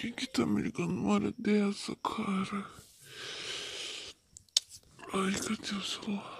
Quem que tá me ligando uma hora dessa, cara? Ai, cadê o celular?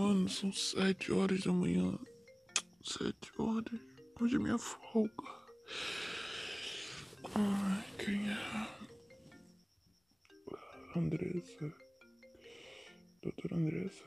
Mano, são sete horas da manhã. Sete horas. Hoje é minha folga. Ai, quem é? Andressa. Doutora Andressa.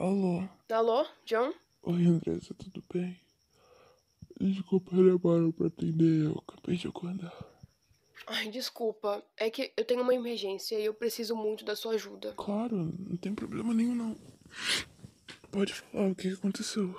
Alô? Alô, John? Oi, Andressa, tudo bem? Desculpa, demora pra atender, eu acabei de acordar. Ai, desculpa. É que eu tenho uma emergência e eu preciso muito da sua ajuda. Claro, não tem problema nenhum, não. Pode falar o que aconteceu.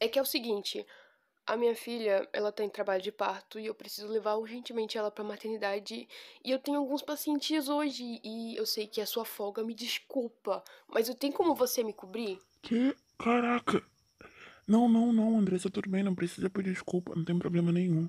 É que é o seguinte, a minha filha, ela tá em trabalho de parto e eu preciso levar urgentemente ela pra maternidade. E eu tenho alguns pacientes hoje e eu sei que é sua folga, me desculpa. Mas eu tenho como você me cobrir? Que? Caraca! Não, não, não, Andressa, tudo bem, não precisa pedir desculpa, não tem problema nenhum.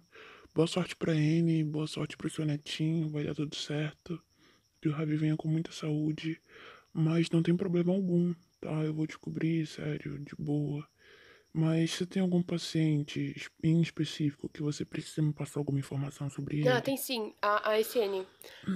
Boa sorte pra N, boa sorte pro seu netinho, vai dar tudo certo. Que o Ravi venha com muita saúde, mas não tem problema algum, tá? Eu vou descobrir, sério, de boa. Mas se tem algum paciente em específico que você precisa me passar alguma informação sobre ele? Ah, tem sim. A, a SN.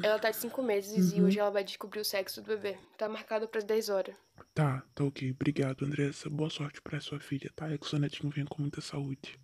Ela tá de cinco meses e Uhum. hoje ela vai descobrir o sexo do bebê. Tá marcado pras 10 horas. Tá, tá ok. Obrigado, Andressa. Boa sorte pra sua filha, tá? E que o seu netinho venha com muita saúde.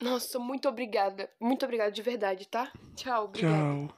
Nossa, muito obrigada. Muito obrigada de verdade, tá? Tchau, obrigada. Tchau.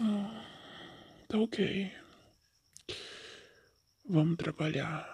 Ah, Tá ok. Vamos trabalhar.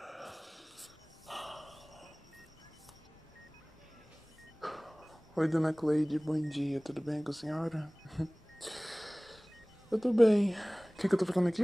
Oi, dona Cleide, bom dia. Tudo bem com a senhora? Eu tô bem. O que, que eu tô falando aqui?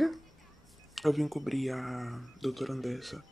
Eu vim cobrir a doutora Andressa.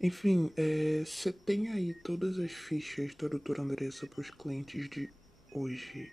Enfim, você tem aí todas as fichas da doutora Andressa pros clientes de hoje.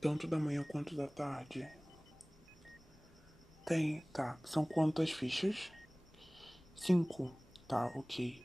Tanto da manhã quanto da tarde. Tem, tá. São quantas fichas? Cinco. Tá, ok.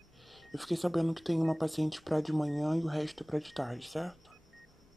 Eu fiquei sabendo que tem uma paciente pra de manhã e o resto é pra de tarde, certo?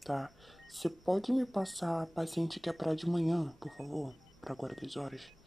Tá. Você pode me passar a paciente que é pra de manhã, por favor? Pra agora 10 horas.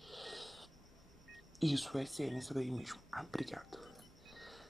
Isso, é SN, essa daí mesmo. Ah, obrigado.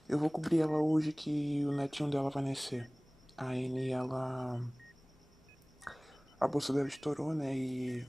Eu vou cobrir ela hoje que o netinho dela vai nascer. A N, ela. A bolsa dela estourou, né? E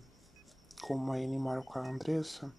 como a N mora com a Andressa,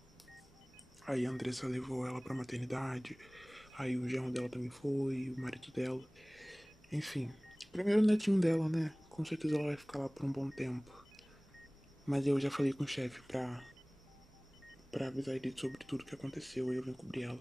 aí a Andressa levou ela pra maternidade. Aí o genro dela também foi, o marido dela. Enfim, primeiro o netinho dela, né? Com certeza ela vai ficar lá por um bom tempo. Mas eu já falei com o chefe pra pra avisar ele sobre tudo que aconteceu e eu vim cobrir ela.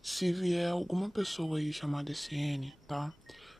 Se vier alguma pessoa aí chamada SN, tá?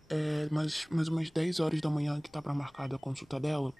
É, mais, mais umas 10 horas da manhã que tá pra marcar a consulta dela,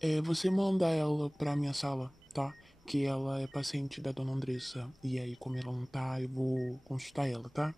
é, você manda ela pra minha sala, tá? Que ela é paciente da dona Andressa. E aí, como ela não tá, eu vou consultar ela, tá?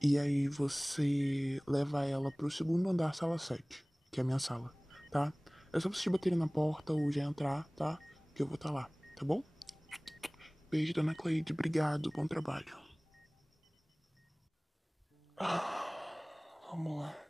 E aí você leva ela pro segundo andar, sala 7, que é a minha sala, tá? É só vocês baterem na porta ou já entrar, tá? Que eu vou estar lá, tá bom? Beijo, dona Cleide. Obrigado. Bom trabalho. Ah, vamos lá.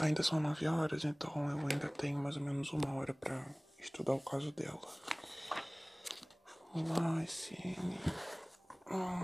Ainda são nove horas, então eu ainda tenho mais ou menos uma hora pra estudar o caso dela. Vamos lá, SN. Ah.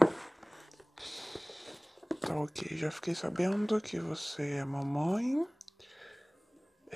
Tá ok, já fiquei sabendo que você é mamãe.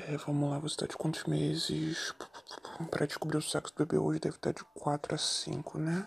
É, vamos lá, você tá de quantos meses? Pra descobrir o sexo do bebê hoje deve estar de 4 a 5, né?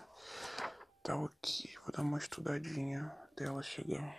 Tá ok, vou dar uma estudadinha até ela chegar.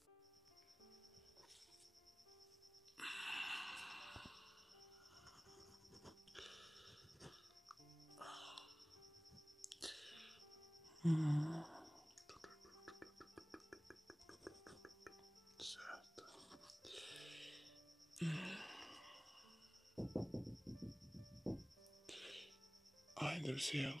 Ai, ser ela.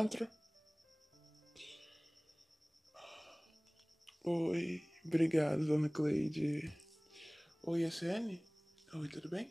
Entra. Oi, obrigado, dona Cleide. Oi, SN? Oi, tudo bem?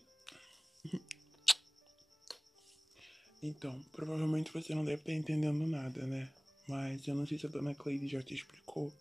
Então, provavelmente você não deve estar entendendo nada, né? Mas eu não sei se a dona Cleide já te explicou.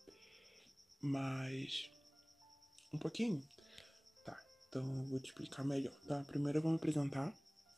Mas. Um pouquinho? Tá, então eu vou te explicar melhor, tá? Primeiro eu vou me apresentar.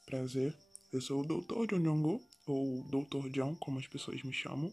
Prazer. Eu sou o Dr. John Jongo, ou Dr. John, como as pessoas me chamam.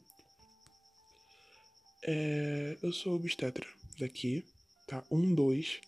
É, eu sou obstetra daqui, tá? Um, dois.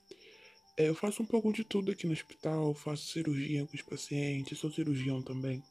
É, eu faço um pouco de tudo aqui no hospital, faço cirurgia com os pacientes, sou cirurgião também.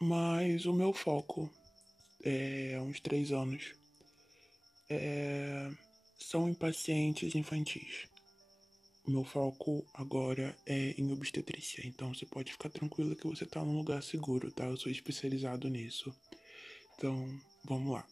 Mas o meu foco é há uns três anos é, são em pacientes infantis. Meu foco agora é em obstetrícia, então você pode ficar tranquilo que você está num lugar seguro, tá? Eu sou especializado nisso. Então, vamos lá.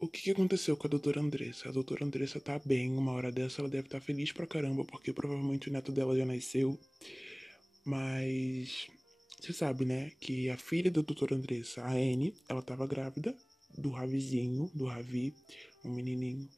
O que, que aconteceu com a doutora Andressa? A doutora Andressa tá bem, uma hora dessa ela deve estar tá feliz pra caramba, porque provavelmente o neto dela já nasceu. Mas você sabe, né, que a filha da doutora Andressa, a Anne, ela tava grávida do Ravizinho, do Ravi, um menininho.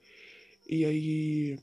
E aí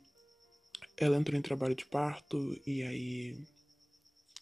ela entrou em trabalho de parto e aí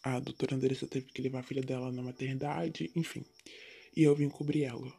a doutora Andressa teve que levar a filha dela na maternidade, enfim. E eu vim cobrir ela.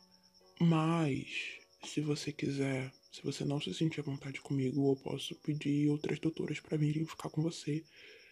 Mas se você quiser, se você não se sentir à vontade comigo, eu posso pedir outras doutoras para virem ficar com você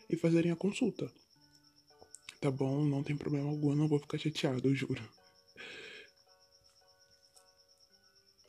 e fazerem a consulta. Tá bom? Não tem problema algum, não vou ficar chateado, eu juro.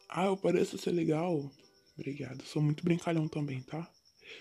Ah, eu pareço ser legal. Obrigado. Sou muito brincalhão também, tá?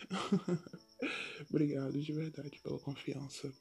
Obrigado de verdade pela confiança.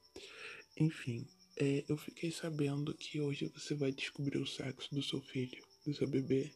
Enfim, é, eu fiquei sabendo que hoje você vai descobrir o sexo do seu filho, do seu bebê.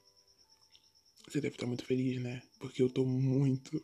Você deve estar muito feliz, né? Porque eu tô muito.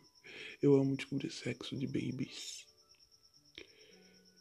Eu amo descobrir sexo de babies.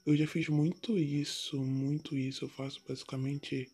Eu já fiz muito isso, muito isso. Eu faço basicamente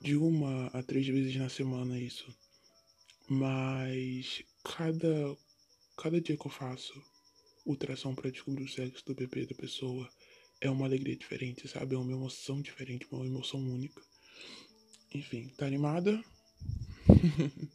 de uma a três vezes na semana isso. Mas cada cada dia que eu faço ultrassom para descobrir o sexo do bebê da pessoa é uma alegria diferente, sabe? É uma emoção diferente, uma emoção única. Enfim, tá animada?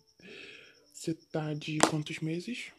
Você tá de quantos meses?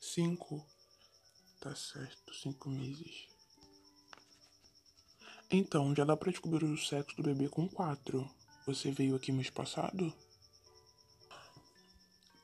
Cinco. Tá certo, cinco meses. Então, já dá pra descobrir o sexo do bebê com quatro. Você veio aqui mês passado?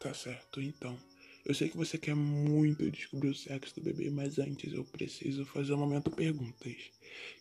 Tá certo, então. Eu sei que você quer muito descobrir o sexo do bebê, mas antes eu preciso fazer um momento perguntas.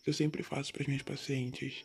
Que eu sempre faço para as minhas pacientes.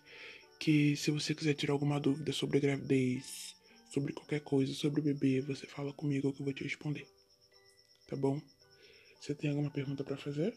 Que se você quiser tirar alguma dúvida sobre a gravidez, sobre qualquer coisa, sobre o bebê, você fala comigo que eu vou te responder. Tá bom? Você tem alguma pergunta para fazer?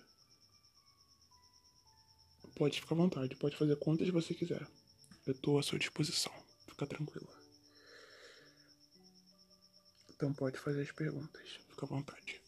Pode ficar à vontade, pode fazer quantas você quiser. Eu tô à sua disposição. Fica tranquila. Então pode fazer as perguntas. Fica à vontade.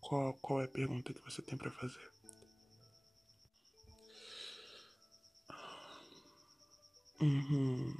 Qual, qual é a pergunta que você tem para fazer? Uhum.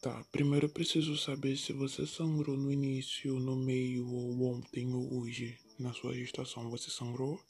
Tá, primeiro eu preciso saber se você sangrou no início, no meio, ou ontem ou hoje na sua gestação. Você sangrou?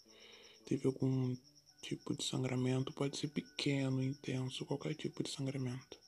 Teve algum tipo de sangramento? Pode ser pequeno, intenso, qualquer tipo de sangramento.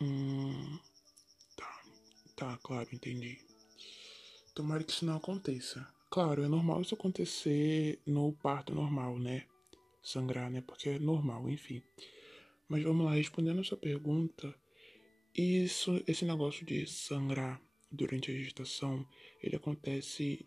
Hum. Tá, tá, claro, entendi. Tomara que isso não aconteça. Claro, é normal isso acontecer no parto normal, né? Sangrar, né? Porque é normal, enfim. Mas vamos lá, respondendo a sua pergunta, isso, esse negócio de sangrar durante a gestação, ele acontece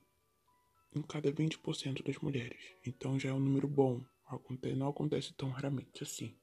em cada 20% das mulheres. Então já é um número bom. Não acontece tão raramente assim.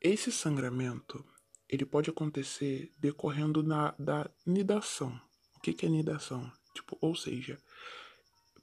Esse sangramento, ele pode acontecer decorrendo na, da nidação. O que, que é nidação? Tipo, ou seja,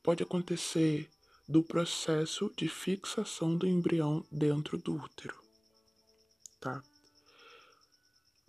pode acontecer do processo de fixação do embrião dentro do útero. Tá?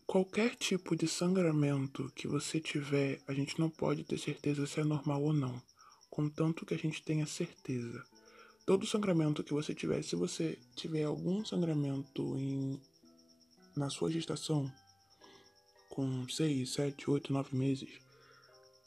Qualquer tipo de sangramento que você tiver, a gente não pode ter certeza se é normal ou não, contanto que a gente tenha certeza. Todo sangramento que você tiver, se você tiver algum sangramento em, na sua gestação, com 6, 7, 8, 9 meses,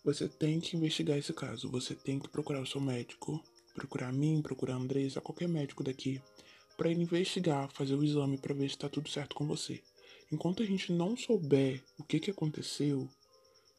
você tem que investigar esse caso. Você tem que procurar o seu médico procurar a mim, procurar a qualquer médico daqui, para ele investigar, fazer o exame para ver se tá tudo certo com você. Enquanto a gente não souber o que que aconteceu,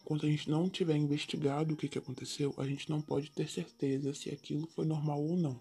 enquanto a gente não tiver investigado o que que aconteceu, a gente não pode ter certeza se aquilo foi normal ou não.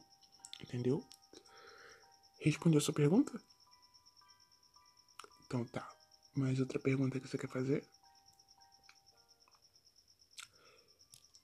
Entendeu? Respondeu a sua pergunta? Então tá. Mais outra pergunta que você quer fazer?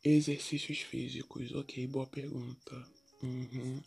Exercícios físicos. Ok, boa pergunta. Uhum.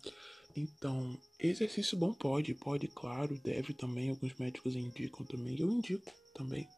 Então, exercício bom pode, pode, claro, deve também. Alguns médicos indicam também. Eu indico também.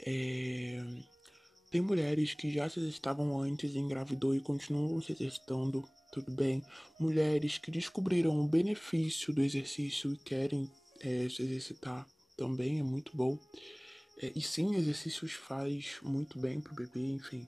É... Tem mulheres que já se exercitavam antes, engravidou e continuam se exercitando, tudo bem. Mulheres que descobriram o benefício do exercício e querem é, se exercitar, também é muito bom. É, e sim, exercícios faz muito bem pro bebê, enfim.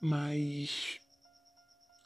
Mas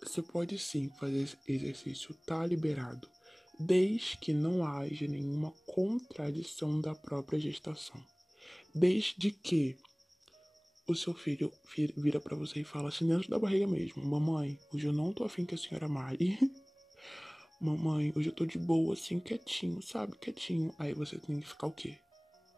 você pode sim fazer exercício, tá liberado, desde que não haja nenhuma contradição da própria gestação. Desde que o seu filho vira para você e fala assim dentro da barriga mesmo: Mamãe, hoje eu não tô afim que a senhora malhe. Mamãe, hoje eu tô de boa, assim, quietinho, sabe? Quietinho. Aí você tem que ficar o quê?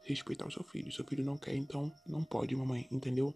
Respeitar o seu filho. Seu filho não quer, então não pode, mamãe, entendeu?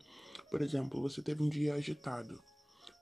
Por exemplo, você teve um dia agitado.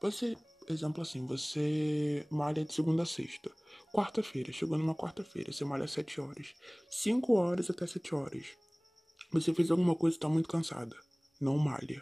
Você, exemplo assim, você malha de segunda a sexta. Quarta-feira, chegou numa quarta-feira, você malha sete horas. Cinco horas até sete horas. Você fez alguma coisa e tá muito cansada. Não malha.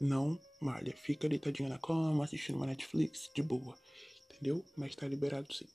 Não malha. Fica deitadinha na cama, assistindo uma Netflix, de boa. Entendeu? Mas tá liberado sim.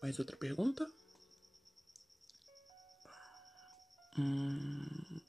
Mais outra pergunta? Hum...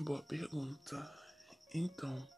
Boa pergunta. Então,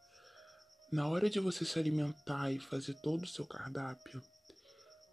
na hora de você se alimentar e fazer todo o seu cardápio,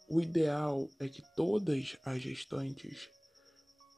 o ideal é que todas as gestantes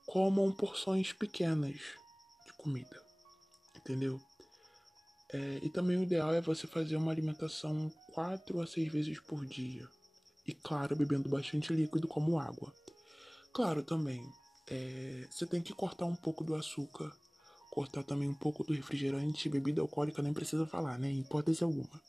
comam porções pequenas comida, entendeu? É, e também o ideal é você fazer uma alimentação quatro a seis vezes por dia. E claro, bebendo bastante líquido como água. Claro também, é, você tem que cortar um pouco do açúcar cortar também um pouco do refrigerante, bebida alcoólica, nem precisa falar, né? Em hipótese alguma.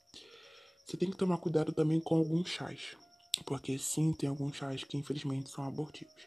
Você tem que tomar cuidado também com alguns chás, porque sim, tem alguns chás que infelizmente são abortivos.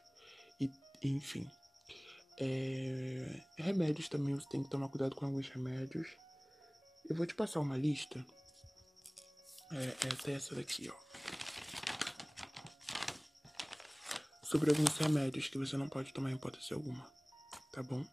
E, enfim. É... Remédios também, você tem que tomar cuidado com alguns remédios. Eu vou te passar uma lista. É, é até essa daqui, ó. Sobre alguns remédios que você não pode tomar em hipótese alguma, tá bom?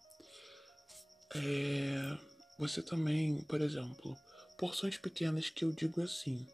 É, você também, por exemplo, porções pequenas que eu digo assim.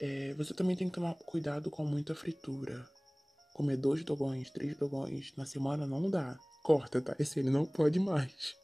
É, você também tem que tomar cuidado com muita fritura. Comer dois dogões, três dogões na semana não dá. Corta, tá? Esse ele não pode mais.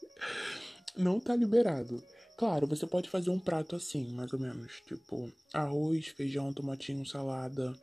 Não tá liberado. Claro, você pode fazer um prato assim, mais ou menos. Tipo, arroz, feijão, tomatinho, salada.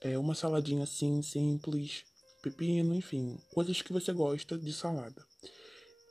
É, uma saladinha assim, simples. Pepino, enfim. Coisas que você gosta de salada.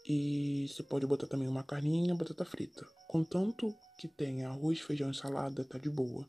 E você pode botar também uma carninha, batata frita. Contanto que tenha arroz, feijão e salada, tá de boa.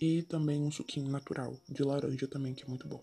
E também um suquinho natural, de laranja também, que é muito bom.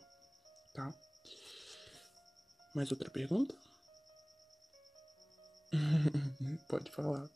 Tá? Mais outra pergunta? pode falar.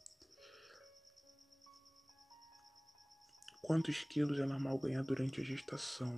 Quantos quilos é normal ganhar durante a gestação?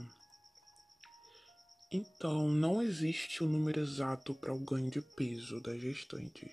Então, não existe o um número exato para o ganho de peso das gestantes.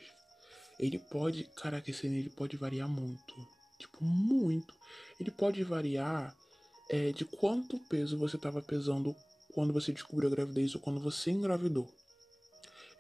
Ele pode, caraca, esse ele pode variar muito. Tipo, muito. Ele pode variar é, de quanto peso você estava pesando quando você descobriu a gravidez ou quando você engravidou.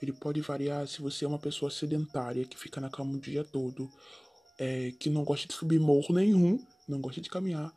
Ele pode variar se você é uma pessoa sedentária que fica na cama o dia todo, é, que não gosta de subir morro nenhum, não gosta de caminhar,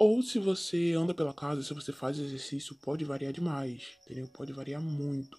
ou se você anda pela casa, se você faz exercício, pode variar demais, entendeu? Pode variar muito.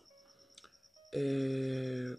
É...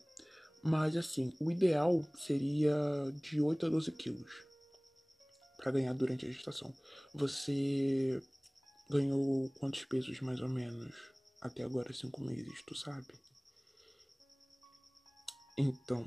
Mas assim, o ideal seria de 8 a 12 quilos para ganhar durante a gestação. Você ganhou quantos pesos mais ou menos até agora, 5 meses, tu sabe? Então,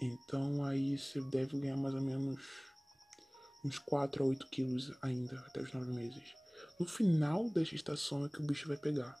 então aí você deve ganhar mais ou menos uns 4 a 8 quilos ainda até os 9 meses. No final da gestação é que o bicho vai pegar.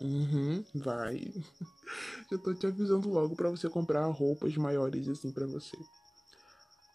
Uhum, vai. Já tô te avisando logo para você comprar roupas maiores assim para você.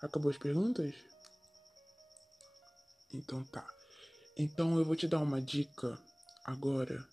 Acabou as perguntas? Então tá. Então eu vou te dar uma dica agora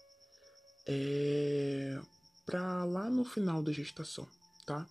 é pra lá no final da gestação, tá?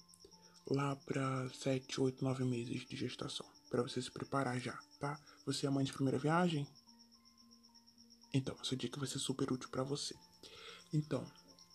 Lá pra 7, 8, 9 meses de gestação. Pra você se preparar já, tá? Você é mãe de primeira viagem? Então, essa dica vai ser super útil para você. Então,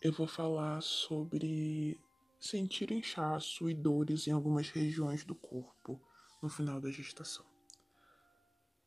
eu vou falar sobre sentir inchaço e dores em algumas regiões do corpo no final da gestação.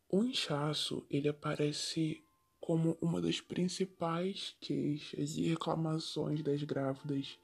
O inchaço, ele aparece como uma das principais queixas e reclamações das grávidas,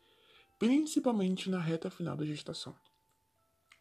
principalmente na reta final da gestação.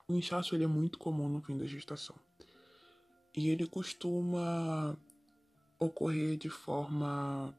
O inchaço ele é muito comum no fim da gestação. E ele costuma ocorrer de forma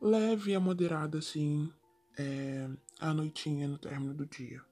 leve a moderada, assim, é, à noitinha no término do dia,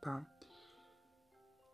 tá?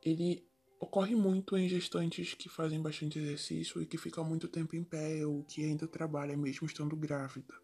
Ele ocorre muito em gestantes que fazem bastante exercício e que ficam muito tempo em pé ou que ainda trabalham mesmo estando grávida.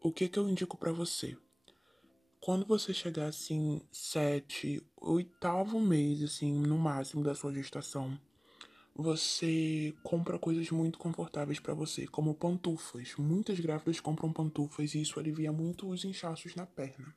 O que que eu indico para você? Quando você chegar assim, sete, oitavo mês, assim, no máximo da sua gestação, você compra coisas muito confortáveis para você, como pantufas. Muitas grávidas compram pantufas e isso alivia muito os inchaços na perna.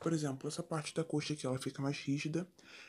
Por exemplo, essa parte da coxa aqui ela fica mais rígida,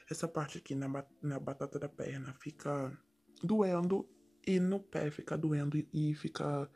essa parte aqui na, na batata da perna fica doendo e no pé fica doendo e fica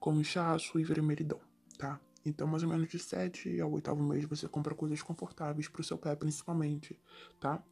com inchaço e vermelhidão, tá? Então, mais ou menos de 7 ao oitavo mês, você compra coisas confortáveis pro seu pé, principalmente, tá?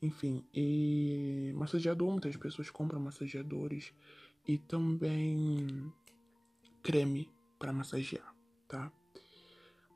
Enfim, e massageador, muitas pessoas compram massageadores e também creme para massagear, tá?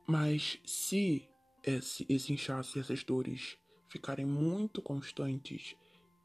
Mas se esse, esse inchaço e essas dores ficarem muito constantes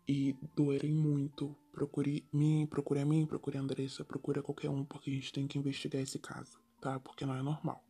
e doerem muito, procure mim, procure a mim, procure a Andressa, procure a qualquer um, porque a gente tem que investigar esse caso, tá? Porque não é normal.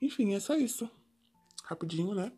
Enfim, é só isso. Rapidinho, né?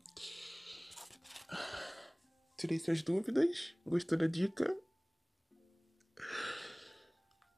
Tirei suas dúvidas? Gostou da dica?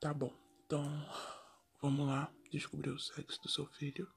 Tá bom. Então, vamos lá descobrir o sexo do seu filho.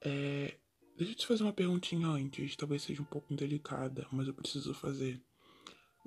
É, deixa eu te fazer uma perguntinha antes. Talvez seja um pouco delicada, mas eu preciso fazer.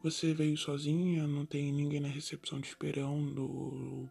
Você veio sozinha? Não tem ninguém na recepção te esperando?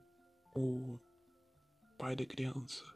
O pai da criança?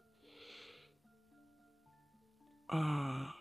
Ah.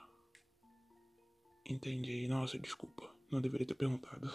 Entendi. Nossa, desculpa. Não deveria ter perguntado.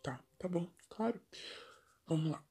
Tá, tá bom, claro. Vamos lá.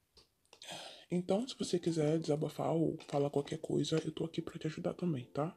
Então, se você quiser desabafar ou falar qualquer coisa, eu tô aqui para te ajudar também, tá?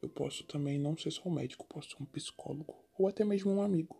Eu posso também não ser só um médico, posso ser um psicólogo ou até mesmo um amigo,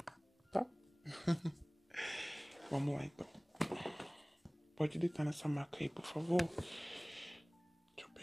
tá? Vamos lá então. Pode deitar nessa maca aí, por favor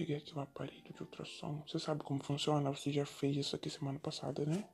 peguei aqui um aparelho de ultrassom. Você sabe como funciona? Você já fez isso aqui semana passada, né?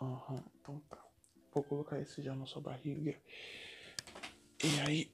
Aham, uhum, então tá. Vou colocar esse já na sua barriga. E aí,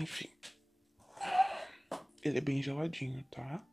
enfim. Ele é bem geladinho, tá?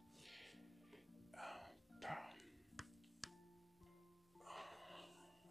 Tá.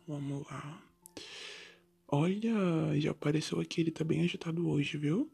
Vamos lá. Olha, já apareceu aqui, ele tá bem agitado hoje, viu?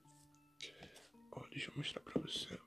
Ó, deixa eu mostrar pra você.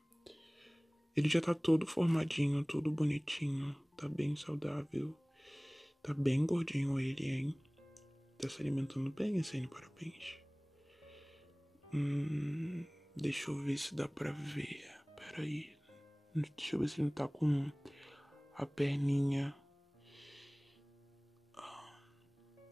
Ele já tá todo formadinho, todo bonitinho. Tá bem saudável. Tá bem gordinho ele, hein? Tá se alimentando bem, assim, parabéns. Hum, deixa eu ver se dá pra ver. Pera aí. Deixa eu ver se ele tá com a perninha.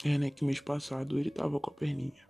É, né? Que mês passado ele tava com a perninha.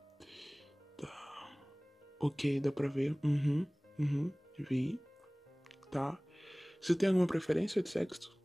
Tá. Ok, dá pra ver. Uhum, uhum. Vi tá? Você tem alguma preferência de sexo?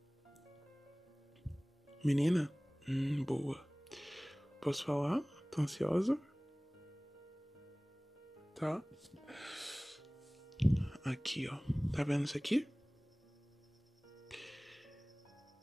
Menina? Hum, boa. Posso falar? Tô ansiosa? Tá? Aqui, ó. Tá vendo isso aqui?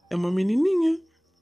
É uma menininha.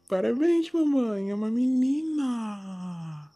Parabéns, mamãe. É uma menina.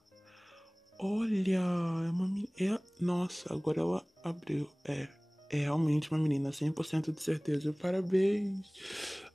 Olha, é uma menina. É... Nossa, agora ela abriu. É, é realmente uma menina 100% de certeza. Parabéns.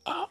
Ah,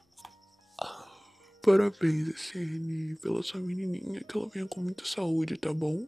parabéns, SN, pela sua menininha. Que ela venha com muita saúde, tá bom?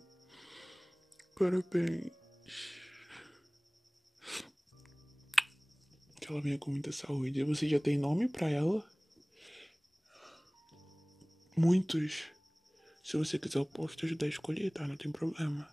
Parabéns. Que ela venha com muita saúde. Você já tem nome para ela? Muitos. Se você quiser, eu posso te ajudar a escolher, tá? Não tem problema.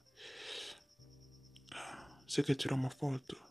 Você quer tirar uma foto?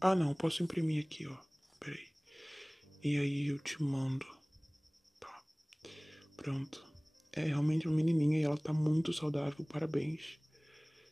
Ah, não, posso imprimir aqui, ó. Peraí. E aí eu te mando. Tá. Pronto. É realmente uma menininha e ela tá muito saudável. Parabéns.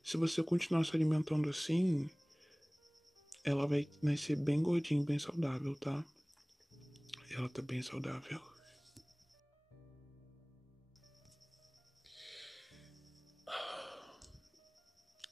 Se você continuar se alimentando assim, ela vai nascer bem gordinha, bem saudável, tá? Ela tá bem saudável.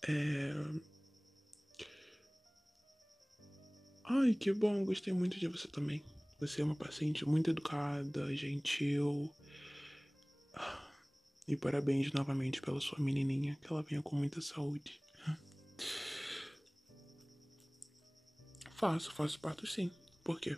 É... Ai, que bom, gostei muito de você também. Você é uma paciente muito educada, gentil. E parabéns novamente pela sua menininha, que ela venha com muita saúde. Faço, faço parto sim. Por quê?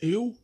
Eu?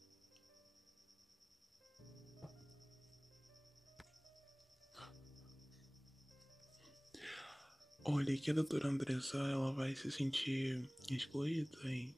Olha, que a doutora Andressa, ela vai se sentir excluída, hein?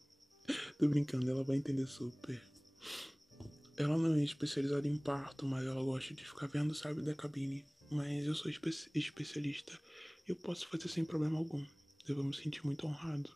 Tô brincando, ela vai entender super. Ela não é especializada em parto, mas ela gosta de ficar vendo, sabe, da cabine. Mas eu sou espe especialista. Eu posso fazer sem problema algum. Eu vou me sentir muito honrado.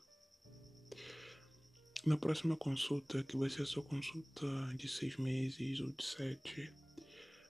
Na próxima consulta, que vai ser a sua consulta de seis meses ou de sete,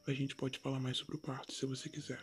a gente pode falar mais sobre o parto, se você quiser,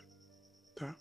tá?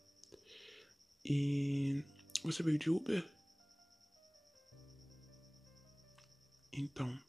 E você veio de Uber? Então,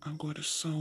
agora são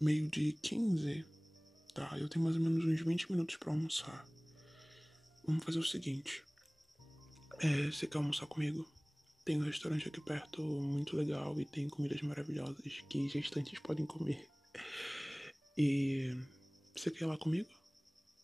meio de 15, tá? Eu tenho mais ou menos uns 20 minutos para almoçar. Vamos fazer o seguinte. É, você quer almoçar comigo? Tem um restaurante aqui perto muito legal e tem comidas maravilhosas que gestantes podem comer. E você quer ir lá comigo?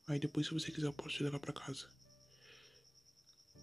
Aí depois, se você quiser, eu posso te levar para casa.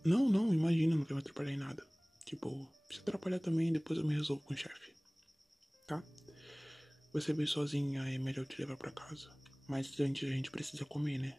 Não, não, imagina, não vai me atrapalhar em nada. Tipo, se atrapalhar também, depois eu me resolvo com o chefe. Tá? Você veio sozinha, é melhor te levar para casa. Mas antes a gente precisa comer, né?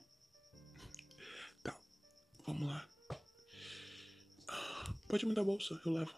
Tá, vamos lá. Pode me dar a bolsa, eu levo.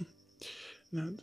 Nada.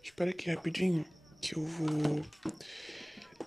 Espera aqui rapidinho que eu vou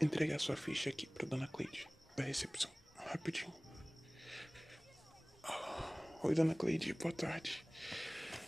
entregar sua ficha aqui pra dona Cleide da recepção. Rapidinho. Oi, dona Cleide, boa tarde.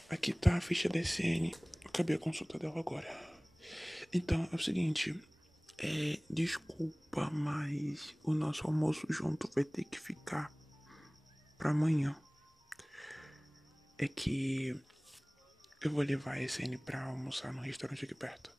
Aqui tá a ficha DSN. Acabei a consulta dela agora. Então, é o seguinte. É, desculpa, mas o nosso almoço junto vai ter que ficar para amanhã. É que eu vou levar a SN pra almoçar no restaurante aqui perto.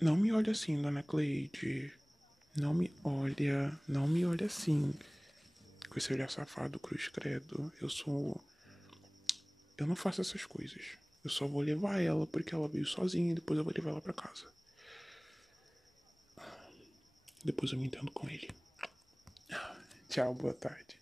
Não me olha assim, dona Cleide. Não me olha, não me olha assim. Com esse olhar safado, cruz credo. Eu sou. Eu não faço essas coisas. Eu só vou levar ela porque ela veio sozinha e depois eu vou levar ela pra casa. Depois eu me entendo com ele. Tchau, boa tarde.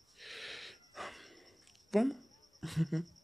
Vamos?